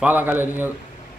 Fala galerinha,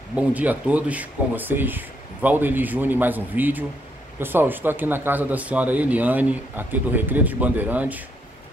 bom dia a todos, com vocês, Valdeli Júnior mais um vídeo. Pessoal, estou aqui na casa da senhora Eliane, aqui do Recreio de Bandeirantes,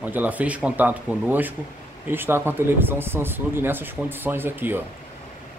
onde ela fez contato conosco e está com a televisão Samsung nessas condições aqui, ó,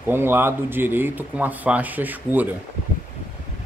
com o lado direito com a faixa escura.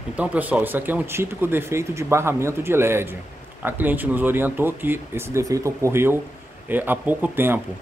Então pessoal, isso aqui é um típico defeito de barramento de LED. A cliente nos orientou que esse defeito ocorreu é, há pouco tempo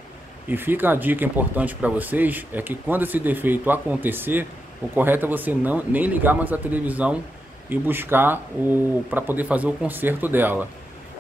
e fica a dica importante para vocês é que quando esse defeito acontecer, o correto é você não nem ligar mais a televisão e buscar o para poder fazer o conserto dela.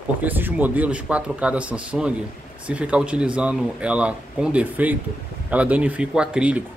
Porque esses modelos 4K da Samsung, se ficar utilizando ela com defeito, ela danifica o acrílico.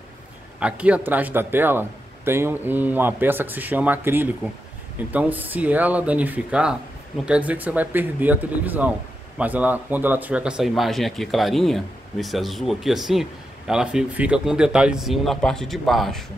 Aqui atrás da tela tem uma peça que se chama acrílico. Então, se ela danificar, não quer dizer que você vai perder a televisão mas ela, quando ela tiver com essa imagem aqui clarinha, esse azul aqui assim, ela fica com um detalhezinho na parte de baixo.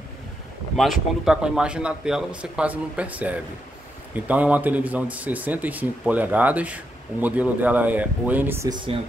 Mas quando está com a imagem na tela, você quase não percebe. Então é uma televisão de 65 polegadas, o modelo dela é o N60,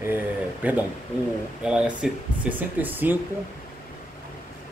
é, perdão, o, ela é 65,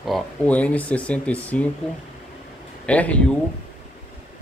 ó, o N65 RU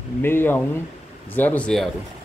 6100.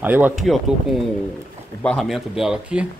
Aí eu aqui, ó, tô com o barramento dela aqui.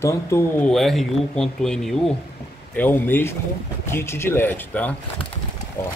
Tanto o RU quanto o NU é o mesmo kit de LED, tá? Ó,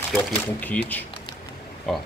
estou aqui com o kit. Ó,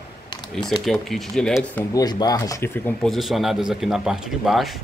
esse aqui é o kit de LED, são duas barras que ficam posicionadas aqui na parte de baixo.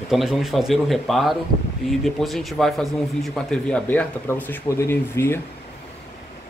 Então nós vamos fazer o reparo e depois a gente vai fazer um vídeo com a TV aberta para vocês poderem ver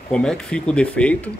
como é que fica o defeito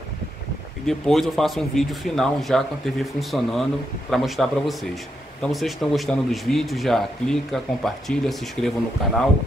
depois eu faço um vídeo final já com a TV funcionando para mostrar para vocês. Então vocês estão gostando dos vídeos, já clica, compartilha, se inscrevam no canal.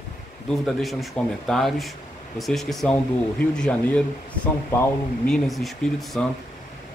Dúvida deixa nos comentários. Vocês que são do Rio de Janeiro, São Paulo, Minas e Espírito Santo,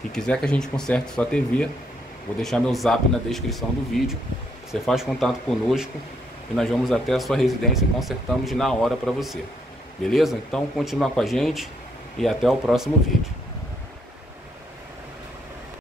que quiser que a gente conserte sua TV, vou deixar meu zap na descrição do vídeo. Você faz contato conosco e nós vamos até a sua residência e consertamos na hora para você. Beleza? Então continua com a gente e até o próximo vídeo.